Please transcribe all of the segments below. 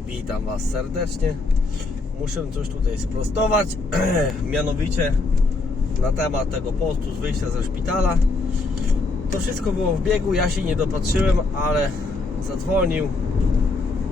witam Was serdecznie. Muszę coś tutaj sprostować, mianowicie na temat tego postu z wyjścia ze szpitala. To wszystko było w biegu, ja się nie dopatrzyłem, ale zadzwonił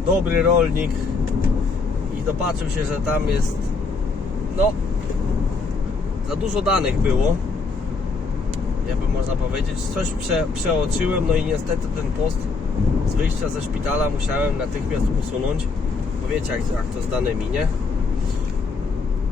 dobry rolnik i dopatrzył się, że tam jest no za dużo danych było jakby można powiedzieć, coś prze, przeoczyłem, no i niestety ten post z wyjścia ze szpitala musiałem natychmiast usunąć, bo wiecie jak, jak to z danymi, nie?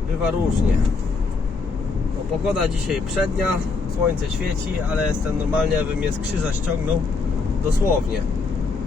Bywa różnie. No, pogoda dzisiaj przednia, słońce świeci, ale jestem normalnie, jakby mnie z krzyża ściągnął, dosłownie.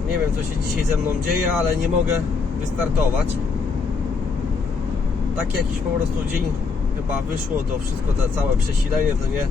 Nie wiem co się dzisiaj ze mną dzieje, ale nie mogę wystartować. Taki jakiś po prostu dzień chyba wyszło to wszystko, to całe przesilenie, to nie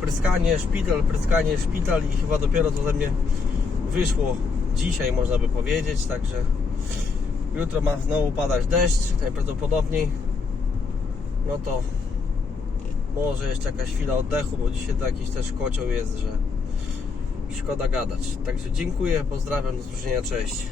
pryskanie, szpital, pryskanie, szpital i chyba dopiero to ze mnie wyszło dzisiaj, można by powiedzieć, także jutro ma znowu padać deszcz, najprawdopodobniej no to może jeszcze jakaś chwila oddechu, bo dzisiaj to jakiś też kocioł jest, że szkoda gadać. Także dziękuję, pozdrawiam, do zobaczenia, cześć.